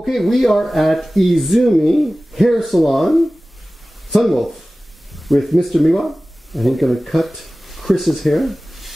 Okay, we are at Izumi Hair Salon, Sunwolf, with Mr. Miwa. And he's going to cut Chris's hair.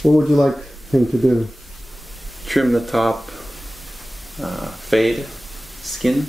What would you like him to do? Trim the top, uh, fade, skin,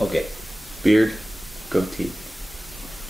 okay, beard, goatee,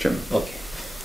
trim. Okay.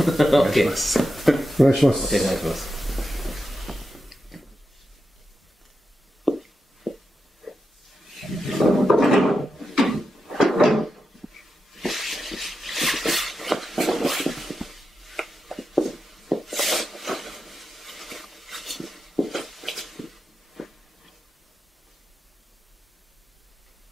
okay. okay. okay.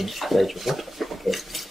네, 해주시고 해주고. 네.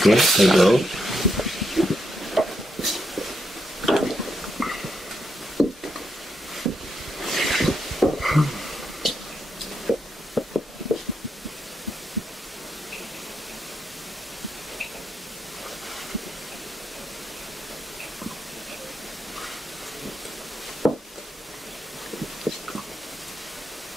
Okay, you go.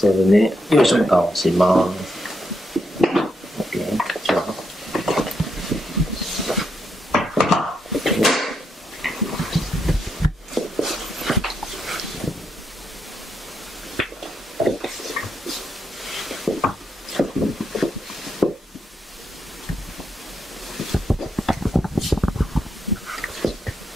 そうね、よいしょボタンを押します。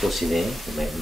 少しねごめんね。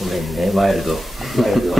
ごめんねワイルド。ワイルド。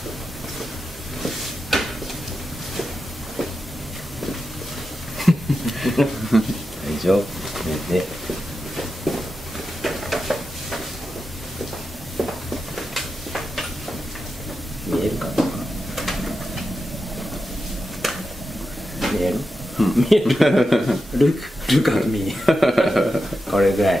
ルカ・ミ これで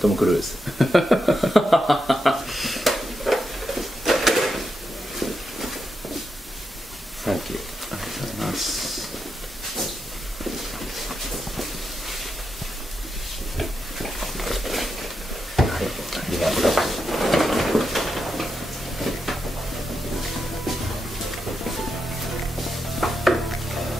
トム・クルーズ。